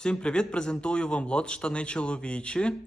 Всім привіт! Презентую вам лот штани чоловічі.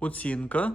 Оцінка.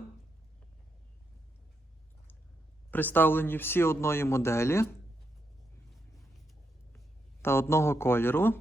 Представлені всі одної моделі та одного кольору.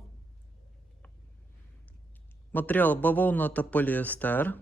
Матеріал бавовна та поліестер.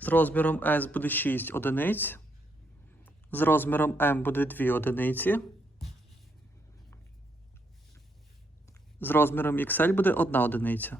З розміром S буде 6 одиниць. З розміром М буде 2 одиниці. З розміром XL буде одна одиниця.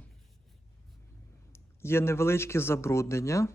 Є невеличкі забруднення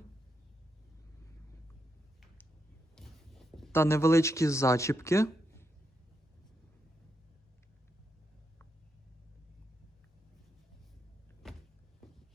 та невеличкі зачіпки.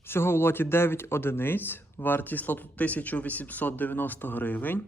Всього в лоті 9 одиниць. Вартість лоту 1890 гривень.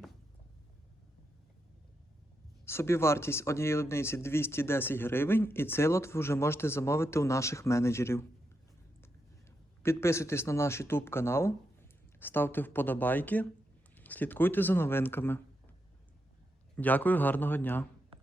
Собівартість однієї одиниці 210 гривень, і цей лот ви вже можете замовити у наших менеджерів. Підписуйтесь на наш YouTube канал, ставте вподобайки, слідкуйте за новинками. Дякую, гарного дня!